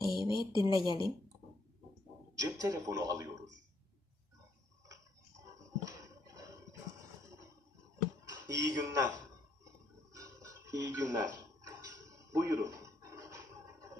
Evet dinleyelim. Cep telefonu alıyoruz. İyi günler. İyi günler. Buyurun.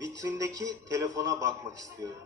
Vitrindeki telefona bakmak istiyorum.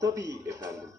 Tabii efendim.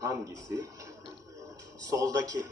Hangisi? Soldaki.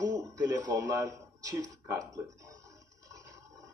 Bu telefonlar çift kartlı.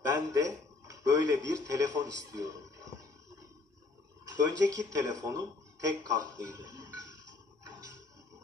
Ben de böyle bir telefon istiyorum. Önceki telefonum tek kartlıydı.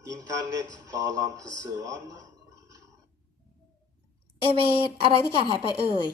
İnternet bağlantısı var mı? Evet อะไรที่ขาดหายไปเอ่ย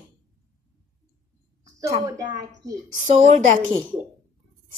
โซดากิโซดากิ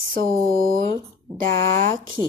โซดาคิ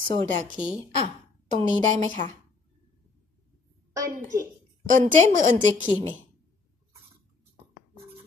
โซดาคิอะ ตรงนี้ได้ไหมคะเอินเจเอินเจมือเอินเจคิไหม อืม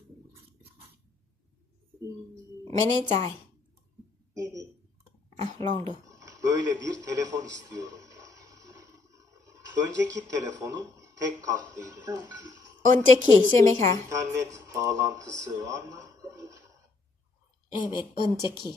ไม่แน่ใจ evet อะลองดู Böyle bir telefon istiyorum. Önceki telefonum tek kartlıydı. อ๋อเอินเจคิใช่ไหมคะ İnternet bağlantısı var mı? Evet önceki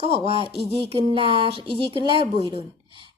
ก็บอกว่า iyi günler iyi günler buyurun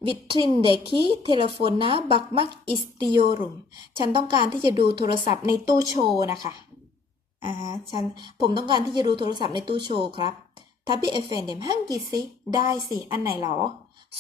vitrindeki telefona bakmak istiyorum ฉันต้องการที่จะดูโทรศัพท์ในตู้โชว์นะคะ อ่าฮะฉันผมต้องการที่จะดูโทรศัพท์ในตู้โชว์ครับ tabi efendim hangisi ได้สิ อันไหนหรอ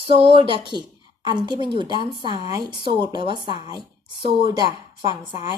soldaki อันที่มันอยู่ด้านซ้าย sol แปลว่าซ้าย solda ฝั่งซ้าย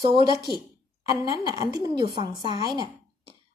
soldaki อันนั้นน่ะ อันที่มันอยู่ฝั่งซ้ายน่ะ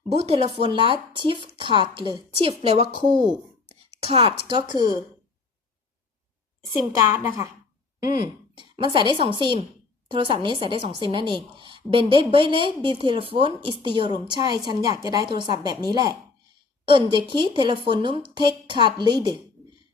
บูเทลโฟนละชิฟขาดเลยชิฟแปลว่าคู่ขาดก็คือซิมการ์ดนะคะ อืม มันใส่ได้สองซิม โทรศัพท์นี้ใส่ได้สองซิมนั่นเองเบนเดเบเลบิลเทเลโฟนอิสติโยรุมใช่ ฉันอยากจะได้โทรศัพท์แบบนี้แหละเอินเดคิเทเลโฟนุมเทคขาดลีด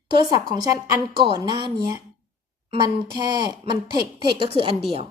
โทรศัพท์ของฉันอันก่อนหน้าเนี้ยมันแค่มันเทคเทคก็คืออันเดียว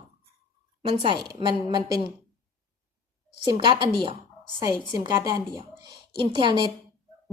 มันใส่มันมันเป็นซิมการ์ดอันเดียว ใส่ซิมการ์ดได้อันเดียวอินเทอร์เน็ต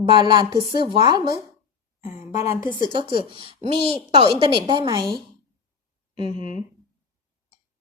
บาลานทึซึวาลมั้อ่าบาลานทึซึก็คือ มีต่ออินเทอร์เน็ตได้ไหม อือหือ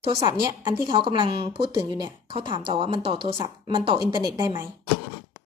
โทรศัพท์เนี้ยอันที่เขากำลังพูดถึงอยู่เนี่ยเขาถามต่อว่ามันต่อโทรศัพท์มันต่ออินเทอร์เน็ตได้ไหม